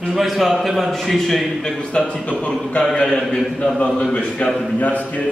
Proszę Państwa, temat dzisiejszej degustacji to Portugalia i Argentyna, dwa odległe światy winiarskie.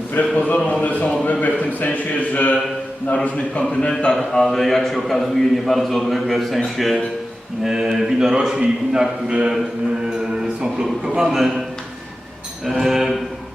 Wbrew pozorom one są odległe w tym sensie, że na różnych kontynentach, ale jak się okazuje nie bardzo odległe w sensie e, winorośli i wina, które e, są produkowane. E,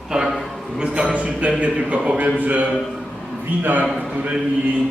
tak w błyskawicznym tempie tylko powiem, że wina, którymi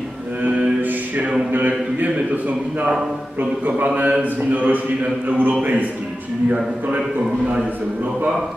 się delektujemy, to są wina produkowane z winoroślin europejskich, czyli jakby kolebką wina jest Europa,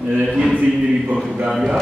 e, między innymi Portugalia.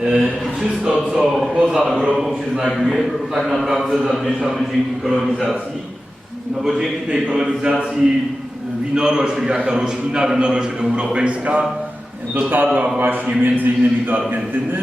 E, I wszystko, co poza Europą się znajduje, to tak naprawdę zawdzięczamy dzięki kolonizacji. No bo dzięki tej kolonizacji winorośl jaka roślina, winorośl europejska dotarła właśnie między innymi do Argentyny.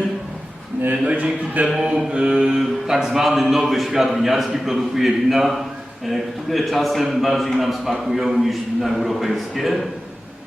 E, No i dzięki temu e, tak zwany nowy świat winiarski produkuje wina, e, które czasem bardziej nam smakują niż wina europejskie.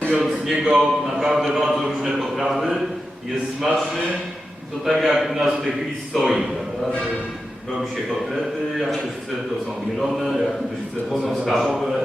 Robiąc z niego naprawdę bardzo różne potrawy, jest smaczny, to tak jak u nas w tej chwili z soi, prawda? Robi się kotlety, jak ktoś chce to są mielone, jak ktoś chce to są schabowe.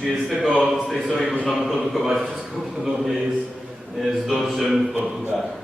Czyli z, tego, z tej soi można produkować wszystko, podobnie jest z dorszem w Portugalii.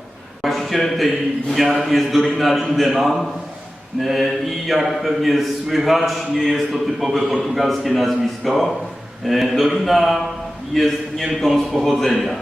Właścicielem tej winiarni jest Dorina Lindemann e, i jak pewnie słychać, nie jest to typowe portugalskie nazwisko. E, Dorina jest Niemką z pochodzenia.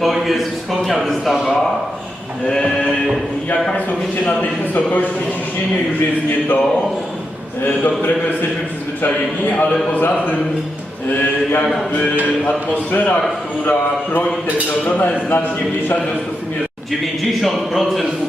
To jest wschodnia wystawa. E, Jak Państwo wiecie, na tej wysokości ciśnienie już jest nie to, do którego jesteśmy przyzwyczajeni, ale poza tym jakby atmosfera, która chroni te winogrona jest znacznie mniejsza, w związku z tym jest 90%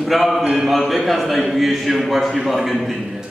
uprawy Malbeka znajduje się właśnie w Argentynie.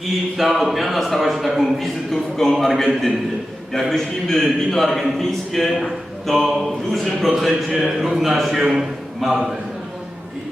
I ta odmiana stała się taką wizytówką Argentyny. Jak myślimy wino argentyńskie, to w dużym procencie równa się Malbec.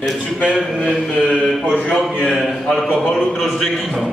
Przy pewnym e, poziomie alkoholu drożdże giną.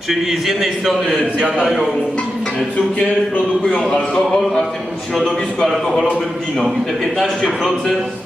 Czyli z jednej strony zjadają e, cukier, produkują alkohol, a w tym środowisku alkoholowym giną. I te 15% e,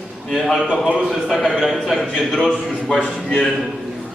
alkoholu to jest taka granica, gdzie drożdż już właściwie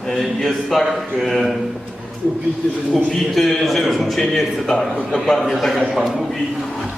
e, jest tak e, Upity, że już mu się nie chce. Tak, dokładnie tak jak Pan mówi.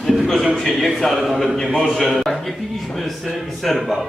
Nie tylko, że mu się nie chce, ale nawet nie może. Tak, nie piliśmy serii Serbal.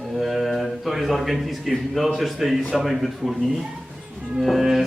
E, To jest argentyńskie wino, też z tej samej wytwórni.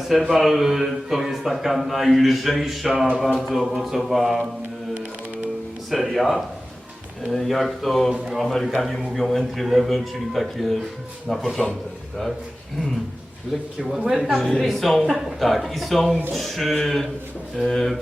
Serbal e, to jest taka najlżejsza, bardzo owocowa seria. E, Jak to Amerykanie mówią entry level, czyli takie na początek, tak? Lekkie, łatwe. I są, tak, i są trzy,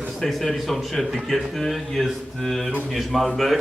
e, z tej serii są trzy etykiety, jest e, również Malbec,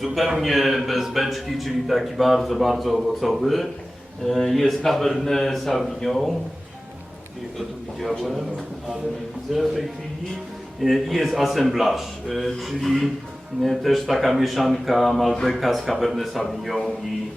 zupełnie bez beczki, czyli taki bardzo, bardzo owocowy. Jest Cabernet Sauvignon, nie go tu widziałem, ale nie widzę w tej chwili. I jest Assemblage, czyli też taka mieszanka Malbeca z Cabernet Sauvignon i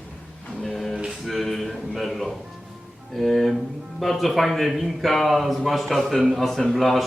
e, z Merlot. E, Bardzo fajne winka, zwłaszcza ten assemblage.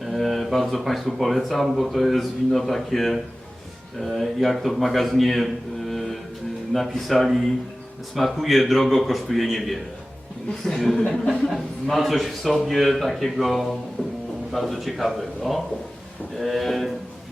e, Bardzo Państwu polecam, bo to jest wino takie, jak to w magazynie napisali, smakuje drogo, kosztuje niewiele. Więc ma coś w sobie takiego mm, bardzo ciekawego.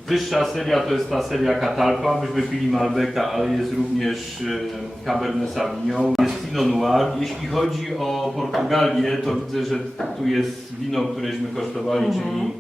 Wyższa seria to jest ta seria Catalpa. Myśmy pili Malbeca, ale jest również Cabernet Sauvignon, jest Pinot Noir. Jeśli chodzi o Portugalię, to widzę, że tu jest wino, któreśmy kosztowali, czyli,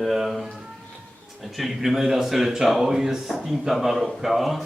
e, czyli Primera Selecao, jest Tinta Barocca.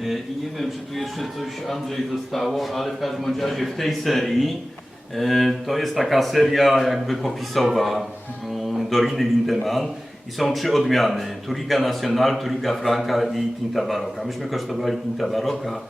E, I nie wiem, czy tu jeszcze coś Andrzej zostało, ale w każdym razie w tej serii e, to jest taka seria jakby popisowa mm, Doriny Lindemann i są trzy odmiany. Turiga Nacional, Turiga Franca i Tinta Barocca. Myśmy kosztowali Tinta Barocca.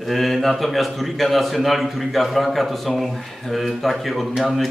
E, Natomiast Turiga Nacional i Turiga Franca to są e, takie odmiany,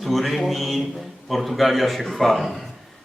którymi Portugalia się chwali.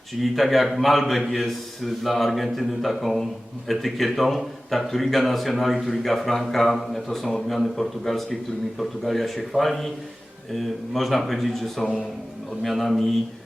Czyli tak jak Malbec jest dla Argentyny taką etykietą, tak Turiga Nacional i Turiga Franca to są odmiany portugalskie, którymi Portugalia się chwali. Y, Można powiedzieć, że są odmianami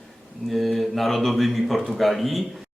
narodowymi Portugalii.